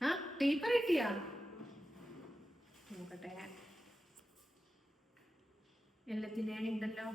ആ പേപ്പർ കിട്ടിയാ? നോക്കട്ടെ. എല്ലാത്തിനും ഉണ്ടല്ലോ.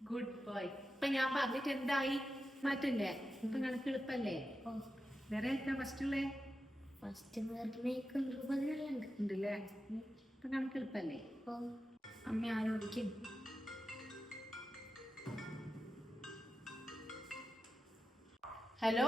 ഗുഡ് ബോയ് ഇപ്പൊ ഞാൻ പറഞ്ഞിട്ട് എന്തായി? മാറ്റല്ലേ? ഇപ്പൊ കണക്ക് എളുപ്പല്ലേ? വേറെ എന്താ ഫസ്റ്റ് ഉള്ളേ? ഫസ്റ്റ് ഉണ്ടല്ലേ? ഇപ്പൊ കണക്ക് എളുപ്പല്ലേ? അമ്മ ആലോചിക്കും ഹലോ?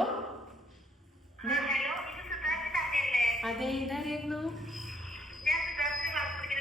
അതെ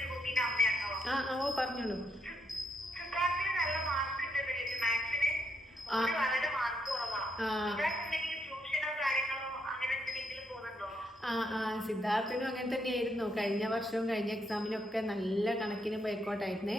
കുട്ടീന്റെ ആ ആ, ഓ പറഞ്ഞോളൂ. ആ. ആ. സിദ്ധാർത്ഥനും അങ്ങനെ തന്നെയായിരുന്നു. കഴിഞ്ഞ വർഷവും കഴിഞ്ഞ എക്സാമിനൊക്കെ നല്ല കണക്കിന് ബേക്കോട്ടായിരുന്നേ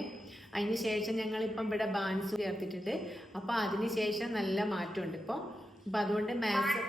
അതിന് ശേഷം ഞങ്ങൾ ഇപ്പം ഇവിടെ ബാൻസ് ചേർത്തിട്ടുണ്ട്. അപ്പോൾ അതിന് ശേഷം നല്ല മാറ്റമുണ്ട് ഇപ്പോൾ അപ്പോൾ അതുകൊണ്ട് മാത്സ്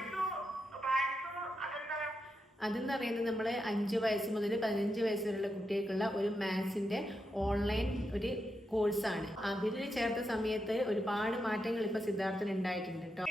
അതെന്ന് പറയുന്നത് നമ്മൾ അഞ്ച് വയസ്സ് മുതൽ പതിനഞ്ച് വയസ്സ് വരെയുള്ള കുട്ടികൾക്കുള്ള ഒരു മാത്സിന്റെ ഓൺലൈൻ ഒരു കോഴ്സാണ് അതിൽ ചേർത്ത സമയത്ത് ഒരുപാട് മാറ്റങ്ങൾ ഇപ്പൊ സിദ്ധാർത്ഥന് ഉണ്ടായിട്ടുണ്ട് കേട്ടോ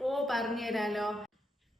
ഓ പറഞ്ഞു തരാലോ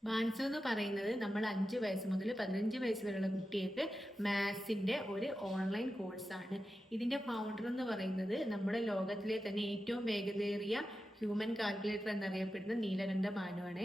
മാൻസ് എന്ന് പറയുന്നത് നമ്മൾ അഞ്ച് വയസ്സ് മുതൽ പതിനഞ്ച് വയസ്സ് വരെയുള്ള കുട്ടികൾക്ക് മാത്സിന്റെ ഒരു ഓൺലൈൻ കോഴ്സാണ്. ഇതിന്റെ ഫൗണ്ടർ എന്ന് പറയുന്നത് നമ്മുടെ ലോകത്തിലെ തന്നെ ഏറ്റവും വേഗതയേറിയ ഹ്യൂമൻ കാൽക്കുലേറ്റർ എന്നറിയപ്പെടുന്ന നീലകണ്ഠ മാനുവാണ്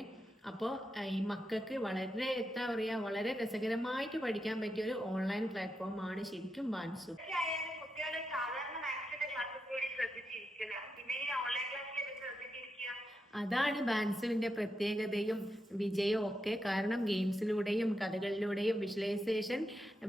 അപ്പോൾ ഈ മക്കൾക്ക് വളരെ എന്താ പറയുക വളരെ രസകരമായിട്ട് പഠിക്കാൻ പറ്റിയ ഒരു ഓൺലൈൻ പ്ലാറ്റ്ഫോമാണ് ശരിക്കും ബാൻസു ആയാലും കുട്ടികൾ സാധാരണ മാത്സിന്റെ ക്ലാസ്സിൽ കൂടി ശ്രദ്ധിച്ചിരിക്കില്ല പിന്നെ ഈ ഓൺലൈൻ ക്ലാസ്സിൽ ശ്രദ്ധിച്ചിരിക്കുക അതാണ് ബാൻസുവിന്റെ പ്രത്യേകതയും വിജയവും ഒക്കെ. കാരണം ഗെയിംസിലൂടെയും കഥകളിലൂടെയും വിഷ്വലൈസേഷൻ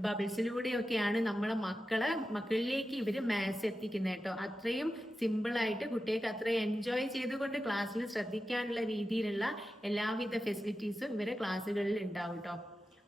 ബബിൾസിലൂടെയും ഒക്കെയാണ് നമ്മളെ മക്കളെ മക്കളിലേക്ക് ഇവർ മാത്സ് എത്തിക്കുന്നത് കേട്ടോ. അത്രയും സിമ്പിളായിട്ട് കുട്ടികൾക്ക് അത്രയും എൻജോയ് ചെയ്തുകൊണ്ട് ക്ലാസ്സിൽ ശ്രദ്ധിക്കാനുള്ള രീതിയിലുള്ള എല്ലാവിധ ഫെസിലിറ്റീസും ഇവരെ ക്ലാസ്സുകളിൽ ഉണ്ടാവും കേട്ടോ.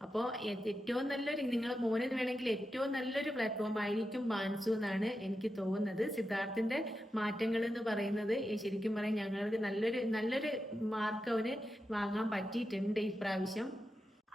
അപ്പോൾ ഏറ്റവും നല്ലൊരു നിങ്ങളെ മോനിന് വേണമെങ്കിൽ ഏറ്റവും നല്ലൊരു പ്ലാറ്റ്ഫോം ആയിരിക്കും മാൻസു എന്നാണ് എനിക്ക് തോന്നുന്നത്. സിദ്ധാർത്ഥിന്റെ മാറ്റങ്ങൾ എന്ന് പറയുന്നത് ശരിക്കും പറയാൻ ഞങ്ങൾക്ക് നല്ലൊരു നല്ലൊരു മാർക്ക് അവന് വാങ്ങാൻ പറ്റിയിട്ടുണ്ട് ഇപ്രാവശ്യം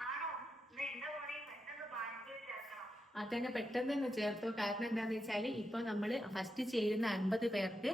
ആണോ എന്നാ എന്റെ മോനെ പെട്ടെന്ന് ബാൻസിൽ അതന്നെ പെട്ടെന്ന് തന്നെ ചേർത്തു. കാരണം എന്താന്ന് വെച്ചാൽ ഇപ്പൊ നമ്മൾ ഫസ്റ്റ് ചേരുന്ന അൻപത് പേർക്ക്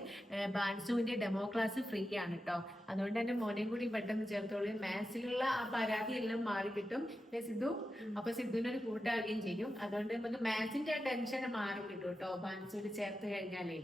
ബാൻസുവിന്റെ ഡെമോ ക്ലാസ് ഫ്രീ ആണ് കേട്ടോ അതുകൊണ്ട് തന്നെ മോനെയും കൂടി പെട്ടെന്ന് ചേർത്തോളൂ. മാത്സിലുള്ള ആ പരാതി എല്ലാം മാറി കിട്ടും. സിദ്ധു? അപ്പൊ സിദ്ധുവിനൊരു കൂട്ടാകുകയും ചെയ്യും. അതുകൊണ്ട് നമുക്ക് മാത്സിന്റെ ആ ടെൻഷൻ മാറി കിട്ടും കേട്ടോ ബാൻസുവിൽ ചേർത്ത് കഴിഞ്ഞാലേ.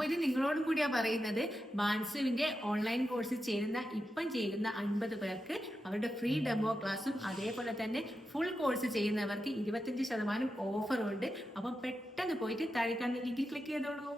ഇത് നിങ്ങളോടും കൂടിയാ പറയുന്നത് ബാൻസുവിന്റെ ഓൺലൈൻ കോഴ്സ് ചേരുന്ന ഇപ്പം ചെയ്യുന്ന അൻപത് പേർക്ക് അവരുടെ ഫ്രീ ഡെമോ ക്ലാസ്സും അതേപോലെ തന്നെ ഫുൾ കോഴ്സ് ചെയ്യുന്നവർക്ക് ഇരുപത്തിയഞ്ച് ശതമാനം ഓഫറുണ്ട് അപ്പം പെട്ടെന്ന് പോയിട്ട് താഴെ ലിങ്കിൽ ക്ലിക്ക് ചെയ്തോളൂ.